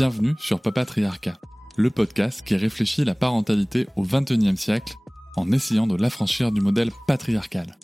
Bienvenue sur Papatriarcat, le podcast qui réfléchit la parentalité au XXIe siècle en essayant de l'affranchir du modèle patriarcal.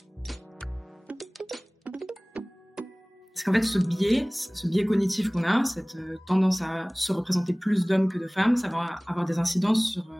Parce qu'en fait, ce biais, ce biais cognitif qu'on a, cette euh, tendance à se représenter plus d'hommes que de femmes, ça va avoir des incidences sur euh,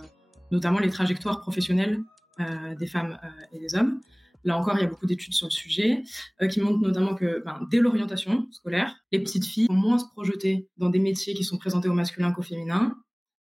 notamment les trajectoires professionnelles euh, des femmes et des hommes. Là encore, il y a beaucoup d'études sur le sujet euh, qui montrent notamment que ben, dès l'orientation scolaire, les petites filles vont moins se projeter dans des métiers qui sont présentés au masculin qu'au féminin,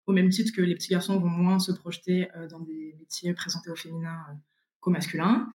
au même titre que les petits garçons vont moins se projeter euh, dans des métiers présentés au féminin euh, qu'au masculin.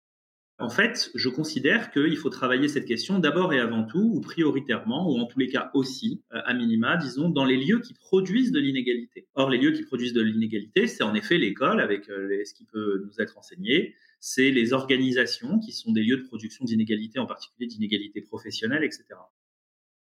En fait, je considère qu'il faut travailler cette question d'abord et avant tout, ou prioritairement, ou en tous les cas aussi, à minima, disons, dans les lieux qui produisent de l'inégalité. Or, les lieux qui produisent de l'inégalité, c'est en effet l'école, avec ce qui peut nous être enseigné, c'est les organisations qui sont des lieux de production d'inégalités, en particulier d'inégalités professionnelles, etc.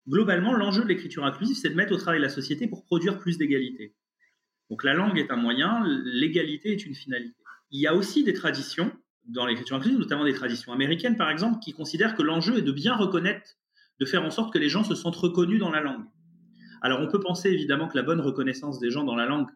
Globalement, l'enjeu de l'écriture inclusive, c'est de mettre au travail la société pour produire plus d'égalité. Donc la langue est un moyen, l'égalité est une finalité. Il y a aussi des traditions dans l'écriture inclusive, notamment des traditions américaines par exemple, qui considèrent que l'enjeu est de bien reconnaître, de faire en sorte que les gens se sentent reconnus dans la langue. Alors on peut penser évidemment que la bonne reconnaissance des gens dans la langue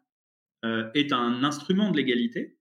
euh, est un instrument de l'égalité,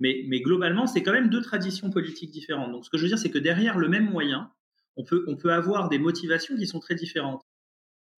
mais, globalement, c'est quand même deux traditions politiques différentes. Donc, ce que je veux dire, c'est que derrière le même moyen, on peut, on peut avoir des motivations qui sont très différentes.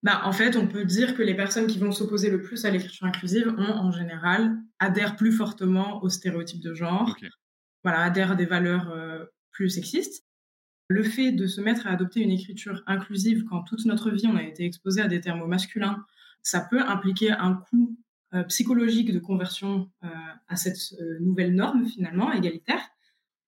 Bah, en fait, on peut dire que les personnes qui vont s'opposer le plus à l'écriture inclusive ont, en général, adhèrent plus fortement aux stéréotypes de genre, voilà, adhèrent à des valeurs euh, plus sexistes. Le fait de se mettre à adopter une écriture inclusive quand toute notre vie on a été exposé à des termes masculins, ça peut impliquer un coût psychologique de conversion euh, à cette euh, nouvelle norme finalement égalitaire.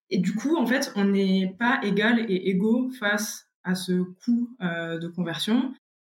Et du coup, en fait, on n'est pas égal et égaux face à ce coût de conversion.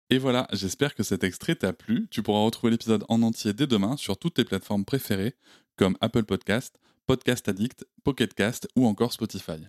Et voilà, j'espère que cet extrait t'a plu. Tu pourras retrouver l'épisode en entier dès demain sur toutes tes plateformes préférées comme Apple Podcast, Podcast Addict, Pocket Cast ou encore Spotify.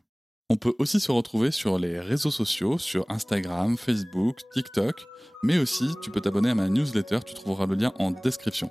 On peut aussi se retrouver sur les réseaux sociaux, sur Instagram, Facebook, TikTok, mais aussi tu peux t'abonner à ma newsletter, tu trouveras le lien en description.